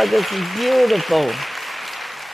oh, this is beautiful.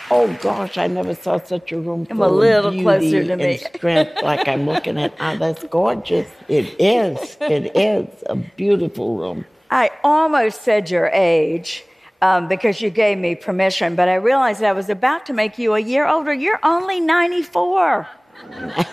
Oh gosh, I never saw such a room I'm full a little of beauty closer to me. strength like I'm looking at. Oh, that's gorgeous. It is. It is a beautiful room. I almost said your age um, because you gave me permission, but I realized I was about to make you a year older. You're only 94.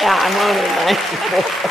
Yeah, I'm only 94.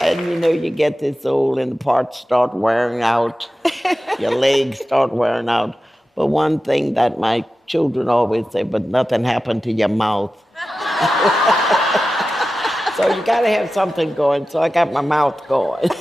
And you know, you get this old and the parts start wearing out, your legs start wearing out. But one thing that my children always say, but nothing happened to your mouth. so you got to have something going. So I got my mouth going.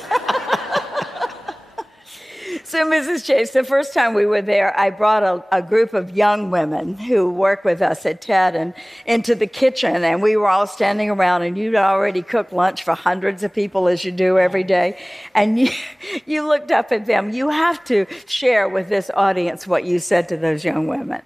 So, Mrs. Chase, the first time we were there, I brought a, a group of young women who work with us at TED and into the kitchen, and we were all standing around, and you'd already cooked lunch for hundreds of people as you do every day. And you, you looked up at them. You have to share with this audience what you said to those young women.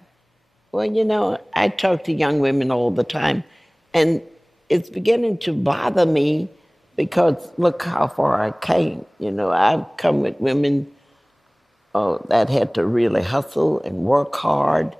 Well, you know, I talk to young women all the time, and it's beginning to bother me because look how far I came. You know, I've come with women uh, that had to really hustle and work hard,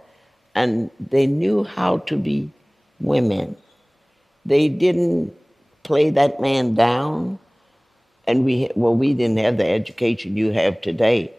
and they knew how to be women. They didn't play that man down, and we well, we didn't have the education you have today.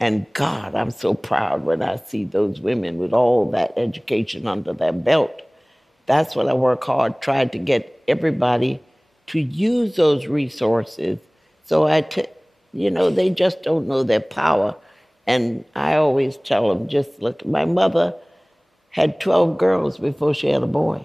And God, I'm so proud when I see those women with all that education under their belt. That's what I work hard, tried to get everybody to use those resources. So I, t- you know, they just don't know their power. And I always tell them, just look, my mother had 12 girls before she had a boy.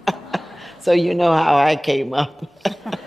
so you know how I came up.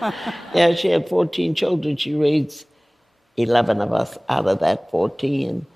yeah, she had 14 children. She raised 11 of us out of that 14.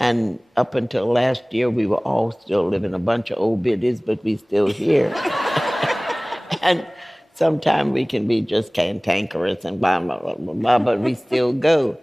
And up until last year, we were all still living a bunch of old biddies, but we still here. and sometimes we can be just cantankerous and blah, blah, blah, blah, blah, but we still go.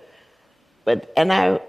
But, and I,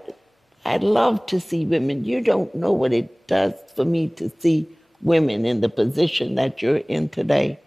I love to see women. You don't know what it does for me to see women in the position that you're in today.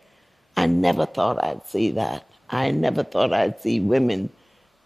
I never thought I'd see that. I never thought I'd see women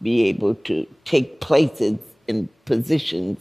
be able to take places in positions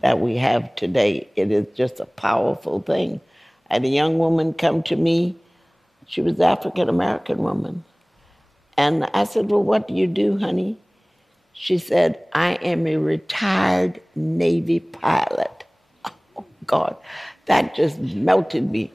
that we have today. It is just a powerful thing. I had a young woman come to me. She was African American woman. And I said, Well, what do you do, honey? She said, I am a retired Navy pilot. Oh, God, that just melted me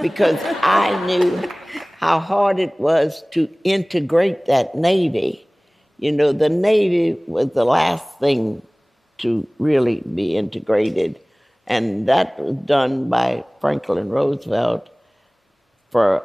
because I knew how hard it was to integrate that Navy. You know, the Navy was the last thing to really be integrated. And that was done by Franklin Roosevelt for,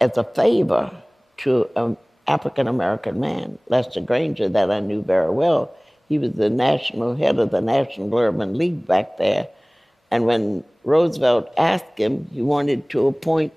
as a favor to an African American man, Lester Granger, that I knew very well. He was the national head of the National Urban League back there. And when Roosevelt asked him, he wanted to appoint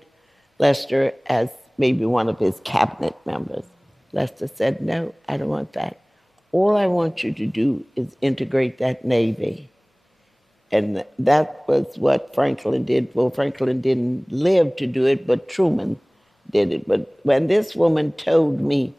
Lester as maybe one of his cabinet members. Lester said, No, I don't want that. All I want you to do is integrate that Navy. And that was what Franklin did. Well, Franklin didn't live to do it, but Truman did it. But when this woman told me,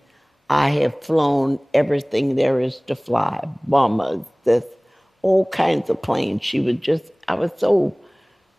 I have flown everything there is to fly, bombers, this, all kinds of planes. She was just, I was so,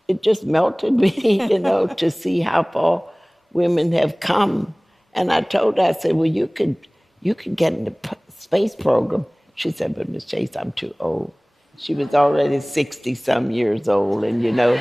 it just melted me, you know, to see how far women have come. And I told her, I said, well, you could, you could get in the space program. She said, but Miss Chase, I'm too old. She was already 60 some years old, and you know,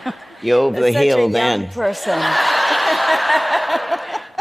you're over the Such hill a young then. person.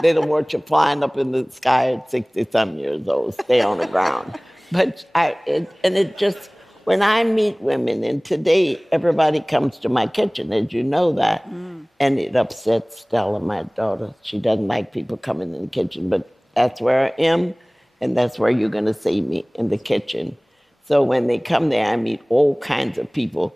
They don't want you flying up in the sky at 60 some years old. Stay on the ground. But I, it, and it just, when I meet women, and today everybody comes to my kitchen, as you know that, mm. and it upsets Stella, my daughter. She doesn't like people coming in the kitchen, but that's where I am, and that's where you're going to see me in the kitchen. So when they come there, I meet all kinds of people.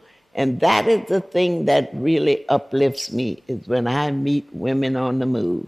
And that is the thing that really uplifts me is when I meet women on the move.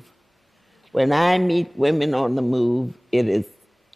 When I meet women on the move, it is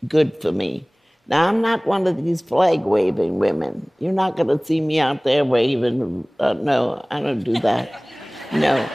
good for me. Now, I'm not one of these flag waving women. You're not going to see me out there waving. Uh, no, I don't do that. No,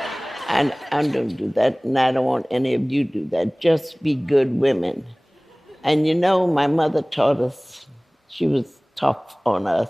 I, I don't do that, and I don't want any of you to do that. Just be good women. And you know, my mother taught us, She was tough on us.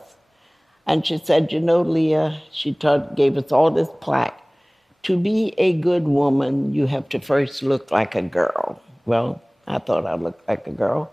And she said, You know, Leah, she taught, gave us all this plaque. To be a good woman, you have to first look like a girl. Well, I thought I looked like a girl.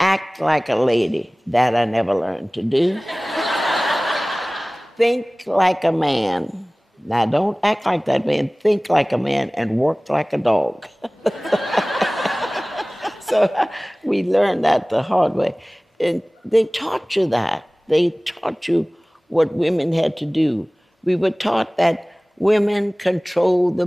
Act like a lady. That I never learned to do. Think like a man. Now, don't act like that man. Think like a man and work like a dog. so we learned that the hard way. And they taught you that. They taught you what women had to do. We were taught that women control the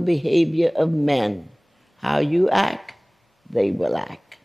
behavior of men. How you act, they will act.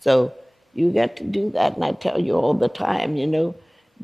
So you got to do that. And I tell you all the time, you know,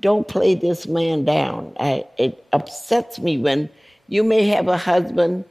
don't play this man down. I, it upsets me when you may have a husband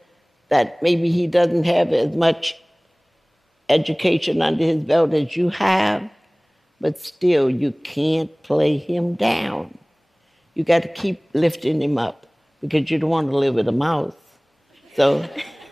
that maybe he doesn't have as much education under his belt as you have, but still you can't play him down. You got to keep lifting him up because you don't want to live with a mouse. So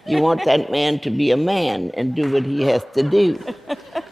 you want that man to be a man and do what he has to do.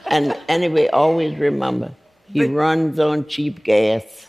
And anyway, always remember, he but, runs on cheap gas.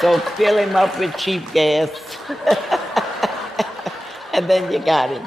So fill him up with cheap gas. and then you got him.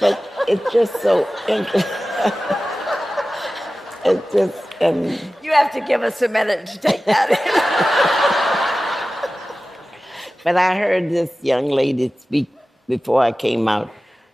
But it's just so interesting. it's just. Um, you have to give us a minute to take that in. but I heard this young lady speak before I came out.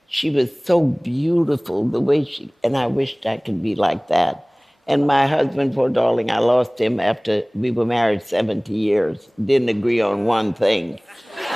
She was so beautiful, the way she, and I wished I could be like that. And my husband, poor darling, I lost him after we were married 70 years. Didn't agree on one thing.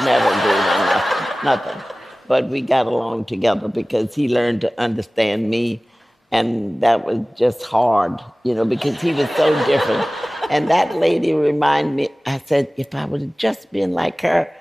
Never agreed on nothing, nothing. But we got along together because he learned to understand me. And that was just hard, you know, because he was so different. And that lady reminded me, I said, if I would have just been like her,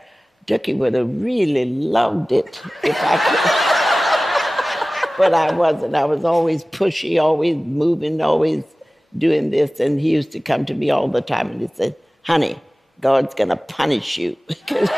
Dooky would have really loved it if I could but I wasn't. I was always pushy, always moving, always doing this. And he used to come to me all the time and he said, honey, God's going to punish you because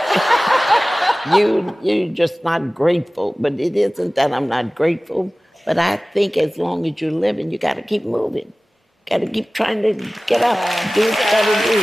you, you're just not grateful. But it isn't that I'm not grateful. But I think as long as you're living, you got to keep moving. Got to keep trying to get up, do what you got to do.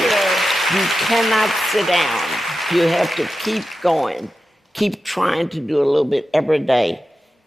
You cannot sit down. You have to keep going. Keep trying to do a little bit every day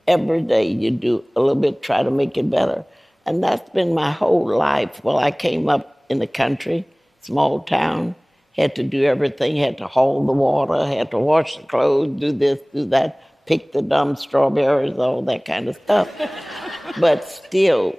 every day you do a little bit, try to make it better. And that's been my whole life. Well, I came up in the country, small town, had to do everything, had to haul the water, had to wash the clothes, do this, do that, pick the dumb strawberries, all that kind of stuff. but still,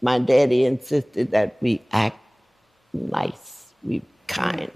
my daddy insisted that we act nice, we kind.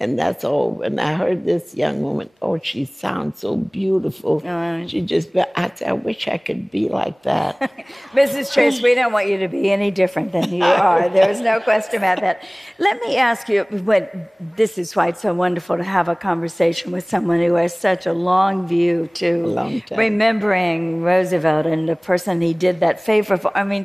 And that's all. And I heard this young woman, oh, she sounds so beautiful. Uh, she just, I said, I wish I could be like that. Mrs. Chase, we don't want you to be any different than you are. There's no question about that. Let me ask you, when, this is why it's so wonderful to have a conversation with someone who has such a long view to long remembering Roosevelt and the person he did that favor for. I mean,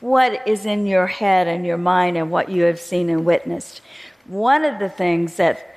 what is in your head and your mind and what you have seen and witnessed? One of the things that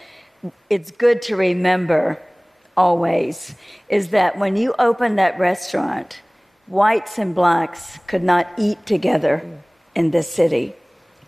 it's good to remember always is that when you opened that restaurant, whites and blacks could not eat together in this city.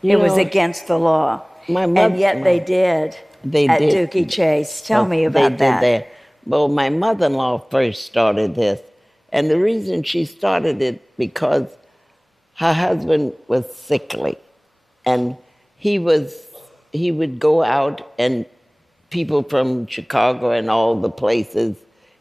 You it know, was against the law. Mother, and yet my, they did they at did. Dooky Chase. Tell oh, me about that. that. Well, my mother in law first started this. And the reason she started it because her husband was sickly. And he was he would go out and people from Chicago and all the places,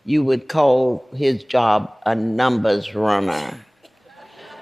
you would call his job a numbers runner.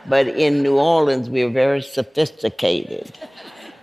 But in New Orleans, we were very sophisticated.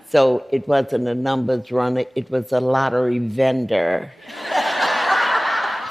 So it wasn't a numbers runner, it was a lottery vendor.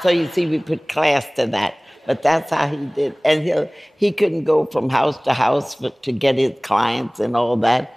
so you see, we put class to that. But that's how he did. And he he couldn't go from house to house to get his clients and all that.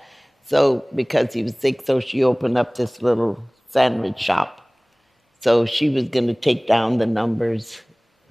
So because he was sick, so she opened up this little sandwich shop. So she was going to take down the numbers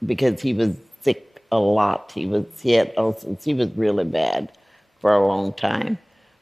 because he was sick a lot. He was he had ulcers. He was really bad for a long time.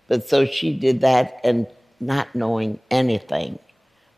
But so she did that and not knowing anything.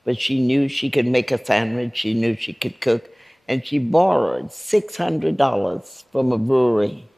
But she knew she could make a sandwich. She knew she could cook. And she borrowed $600 from a brewery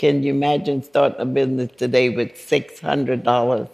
can you imagine starting a business today with $600?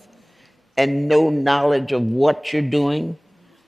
and no knowledge of what you're doing.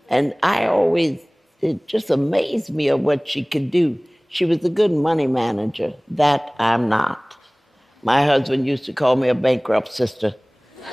And I always, it just amazed me of what she could do. She was a good money manager. That I'm not. My husband used to call me a bankrupt sister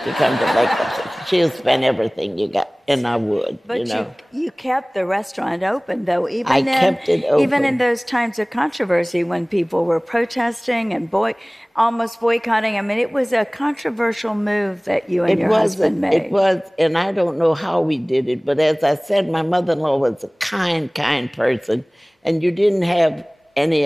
to come to bankruptcy. She'll spend everything you got, and I would. But you know. you, you kept the restaurant open, though. Even I in, kept it open. Even in those times of controversy when people were protesting and boy, almost boycotting. I mean, it was a controversial move that you and It your was, husband made. it was, and I don't know how we did it, but as I said, my mother-in-law was a kind, kind person, and you didn't have any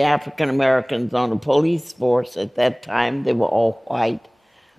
African Americans on the police force at that time. They were all white,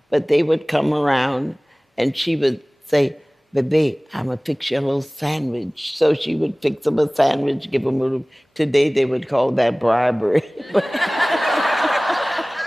but they would come around, and she would say, "Baby, I'm gonna fix you a little sandwich." So she would fix them a sandwich, give them a little. Today they would call that bribery.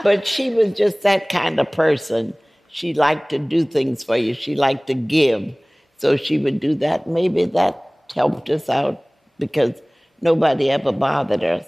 But she was just that kind of person. She liked to do things for you. She liked to give. So she would do that. Maybe that helped us out because nobody ever bothered us.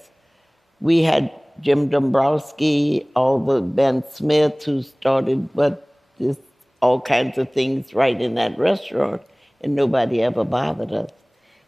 We had Jim Dombrowski, all the Ben Smith who started what this all kinds of things right in that restaurant, and nobody ever bothered us.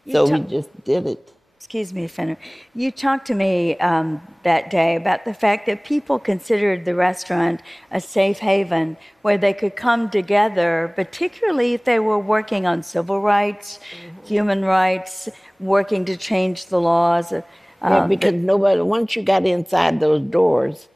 You So we just did it. Excuse me, Fenner. You talked to me um, that day about the fact that people considered the restaurant a safe haven where they could come together, particularly if they were working on civil rights, human rights, working to change the laws. uh, Yeah, because nobody, once you got inside those doors,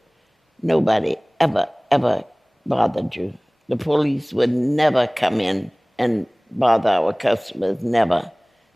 nobody ever, ever bothered you. The police would never come in and bother our customers, never.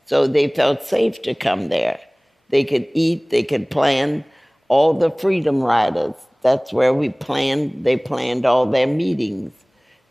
So they felt safe to come there. They could eat, they could plan. All the Freedom Riders, that's where we planned, they planned all their meetings.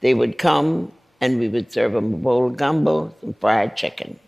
They would come and we would serve them a bowl of gumbo, some fried chicken.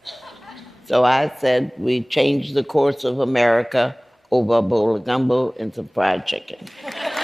So I said we changed the course of America over a bowl of gumbo and some fried chicken.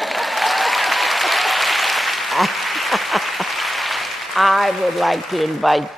I would like to invite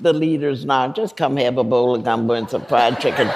the leaders now. Just come have a bowl of gumbo and some fried chicken.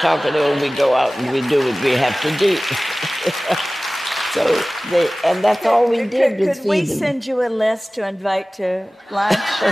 Talk it over. We go out and we do what we have to do. so they, and that's all we did Could, could we send you a list to invite to lunch?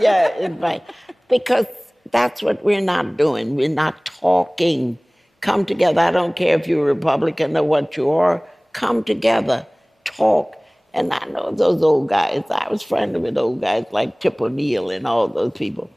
yeah, invite. Because that's what we're not doing. We're not talking. Come together. I don't care if you're Republican or what you are. Come together, talk. And I know those old guys. I was friendly with old guys like Tip O'Neill and all those people.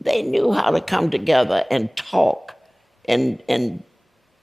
They knew how to come together and talk. And and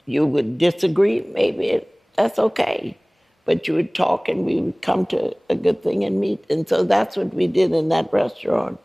you would disagree, maybe it, that's okay. But you would talk and we would come to a good thing and meet. And so that's what we did in that restaurant.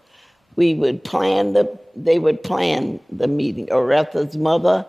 We would plan the, they would plan the meeting. Oretha's mother,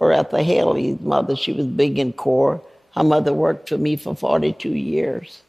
Oretha Haley's mother, she was big in CORE. Her mother worked for me for 42 years.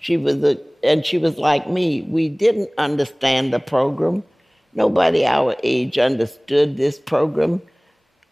She was a, and she was like me. We didn't understand the program. Nobody our age understood this program,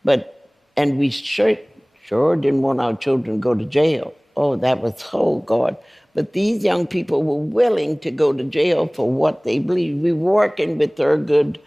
but and we sure sure didn't want our children to go to jail. Oh, that was oh God. But these young people were willing to go to jail for what they believed. We were working with Thurgood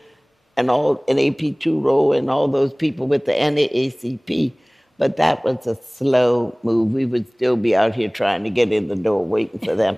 and all and A.P. Tureaud oh and all those people with the NAACP. But that was a slow move. We would still be out here trying to get in the door waiting for them.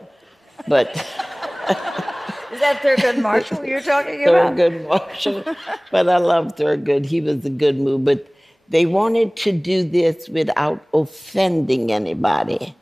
But Is that Thurgood Marshall you're talking about? Thurgood Marshall. but I love Thurgood. He was a good move. But they wanted to do this without offending anybody.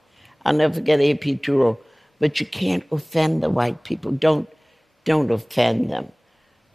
I'll never forget A.P. Tureaud. But you can't offend the white people. Don't don't offend them.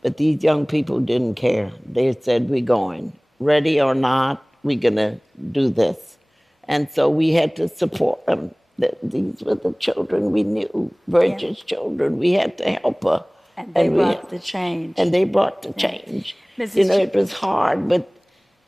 But these young people didn't care. They said, We're going. Ready or not, we're gonna do this. And so we had to support um, them. Th- These were the children we knew, Virgil's children. We had to help her. And they we- brought the change. and they brought the change. Mrs. You know, it was hard, but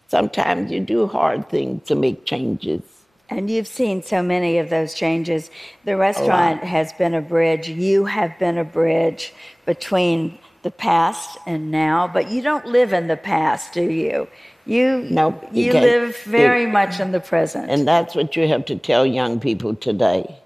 sometimes you do hard things to make changes. And you've seen so many of those changes. The restaurant has been a bridge. You have been a bridge between the past and now, but you don't live in the past, do you? You Nope, you you live very You- much in the present. And that's what you have to tell young people today.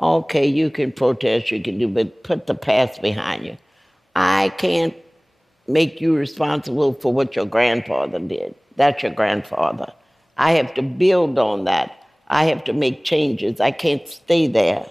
Okay, you can protest, you can do, but put the past behind you. I can't make you responsible for what your grandfather did. That's your grandfather. I have to build on that. I have to make changes. I can't stay there.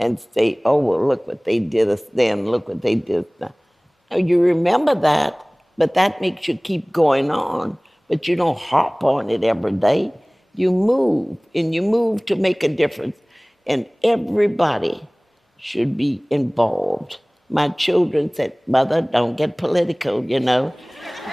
and say, oh, well, look what they did us then, look what they did. Now, You remember that, but that makes you keep going on, but you don't harp on it every day. You move, and you move to make a difference. And everybody should be involved. My children said, Mother, don't get political, you know.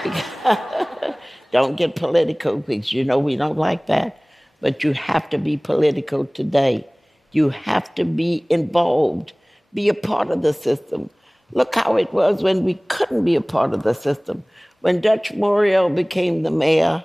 don't get political because you know we don't like that. But you have to be political today. You have to be involved, be a part of the system. Look how it was when we couldn't be a part of the system. When Dutch Morial became the mayor,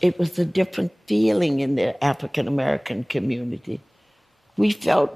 it was a different feeling in the African American community. We felt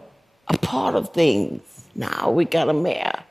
a part of things. Now we got a mayor.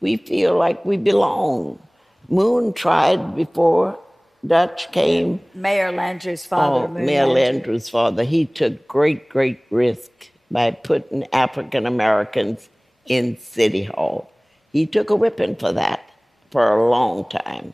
We feel like we belong. Moon tried before Dutch came. Mayor Landrieu's father. Oh, Moon Mayor Landrieu. Landrieu's father. He took great, great risk by putting African Americans in City Hall. He took a whipping for that for a long time.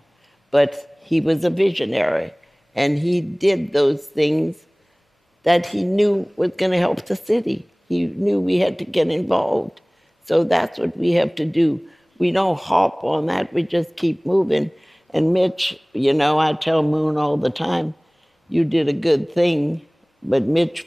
But he was a visionary and he did those things that he knew was going to help the city. He knew we had to get involved. So that's what we have to do. We don't harp on that, we just keep moving. And Mitch, you know, I tell Moon all the time, you did a good thing, but Mitch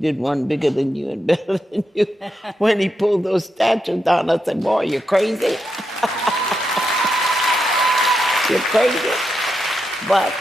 did one bigger than you and better than you. when he pulled those statues down, I said, Boy, you're crazy? You're crazy. But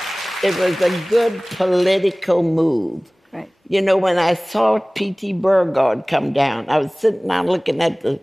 it was a good political move. Right. You know, when I saw P.T. Beauregard come down, I was sitting down looking at the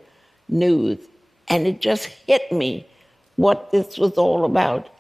news, and it just hit me what this was all about.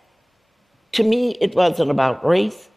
To me, it wasn't about race,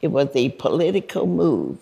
it was a political move.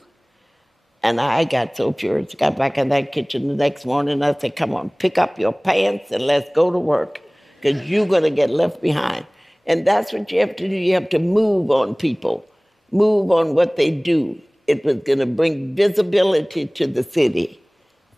And I got so furious, got back in that kitchen the next morning, I said, Come on, pick up your pants and let's go to work, because you're going to get left behind. And that's what you have to do. You have to move on people, move on what they do. It was going to bring visibility to the city.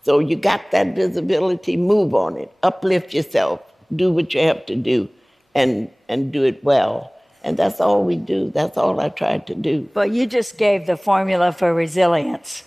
So you got that visibility, move on it, uplift yourself, do what you have to do, and, and do it well. And that's all we do. That's all I tried to do. But you just gave the formula for resilience,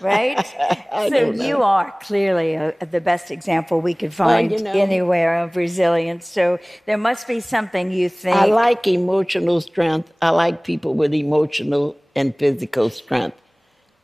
right? So know. you are clearly a, the best example we could find you know- anywhere of resilience. So there must be something you think. I like emotional strength. I like people with emotional and physical strength.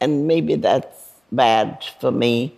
And maybe that's bad for me.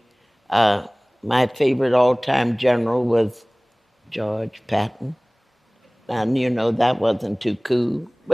Uh, my favorite all time general was George Patton. And you know, that wasn't too cool.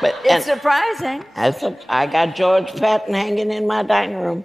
but it's surprising. I, I got George Patton hanging in my dining room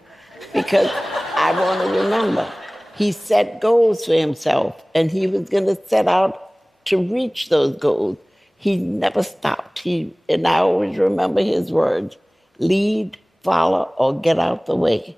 because I want to remember. He set goals for himself and he was going to set out to reach those goals. He never stopped. He, and I always remember his words lead, follow, or get out the way.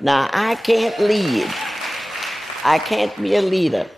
Now, I can't lead, I can't be a leader,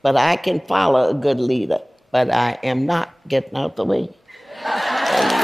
but I can follow a good leader. But I am not getting out the way.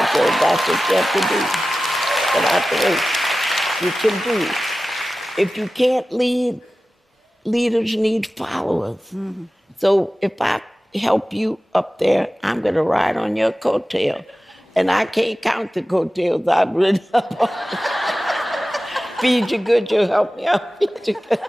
And so that's what you have to do. But I way. You can do. If you can't lead, leaders need followers. Mm-hmm. So if I help you up there, I'm going to ride on your coattail. And I can't count the coattails I've ridden up on. Feed you good, you'll help me out. Feed you good.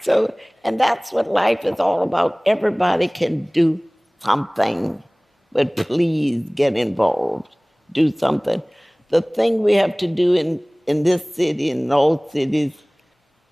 So, and that's what life is all about. Everybody can do something, but please get involved. Do something. The thing we have to do in, in this city in all cities,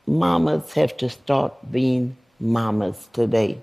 mamas have to start being mamas today.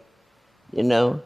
You know,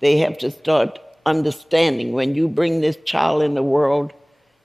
they have to start understanding when you bring this child in the world,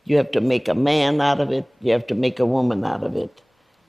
you have to make a man out of it, you have to make a woman out of it.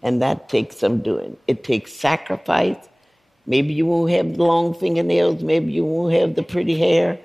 And that takes some doing. It takes sacrifice. Maybe you won't have long fingernails, maybe you won't have the pretty hair,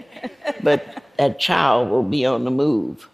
but that child will be on the move.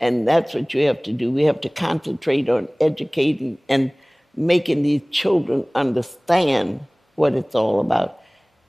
And that's what you have to do. We have to concentrate on educating and making these children understand what it's all about.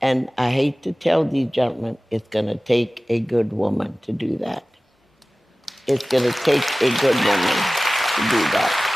And I hate to tell these gentlemen, it's going to take a good woman to do that. It's going to take a good woman to do that.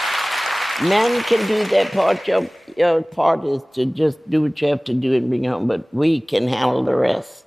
Men can do their part. Your, your part is to just do what you have to do and bring home. But we can handle the rest,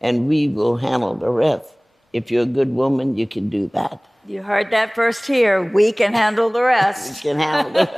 and we will handle the rest. If you're a good woman, you can do that. You heard that first here. We can handle the rest. We can handle it.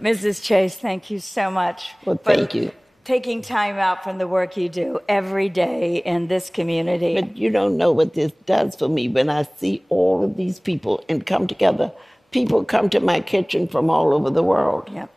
Mrs. Chase, thank you so much. Well, for thank you. Taking time out from the work you do every day in this community. But you don't know what this does for me when I see all of these people and come together. People come to my kitchen from all over the world. Yep.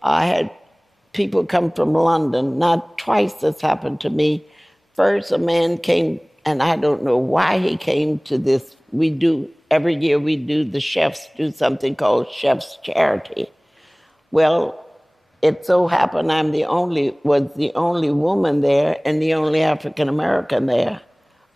I had people come from London. Not twice this happened to me. First, a man came, and I don't know why he came to this. We do, every year we do, the chefs do something called Chef's Charity. Well, it so happened I'm the only, was the only woman there and the only African American there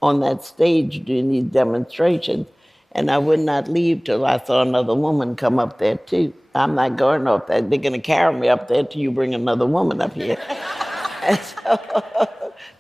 on that stage doing these demonstrations. And I would not leave till I saw another woman come up there too. I'm not going up there. They're going to carry me up there till you bring another woman up here. so,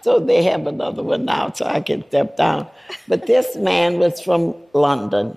so they have another one now, so I can step down. But this man was from London.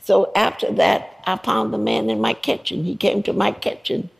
So after that, I found the man in my kitchen. He came to my kitchen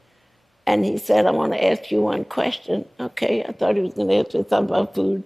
and he said, I want to ask you one question. Okay, I thought he was going to ask me something about food.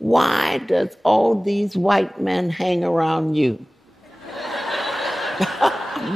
Why does all these white men hang around you?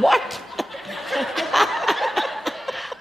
what?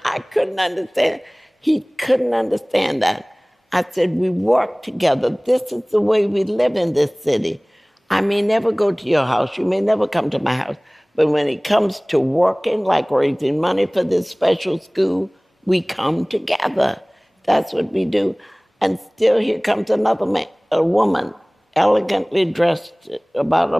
I couldn't understand. He couldn't understand that. I said, We work together. This is the way we live in this city. I may never go to your house. You may never come to my house. But when it comes to working, like raising money for this special school, we come together. That's what we do. And still, here comes another man, a woman, elegantly dressed about a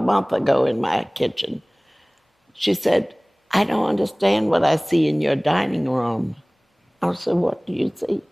month ago in my kitchen. She said, I don't understand what I see in your dining room. I said, What do you see?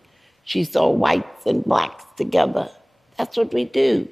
She saw whites and blacks together. That's what we do.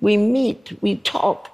We meet, we talk,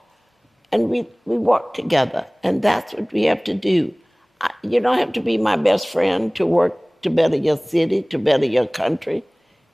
and we, we work together. And that's what we have to do. I, you don't have to be my best friend to work to better your city, to better your country.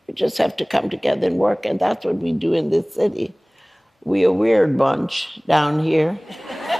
You just have to come together and work, and that's what we do in this city. We are a weird bunch down here,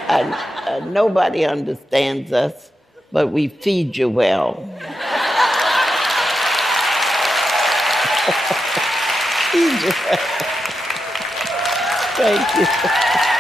and uh, nobody understands us, but we feed you well. Thank you.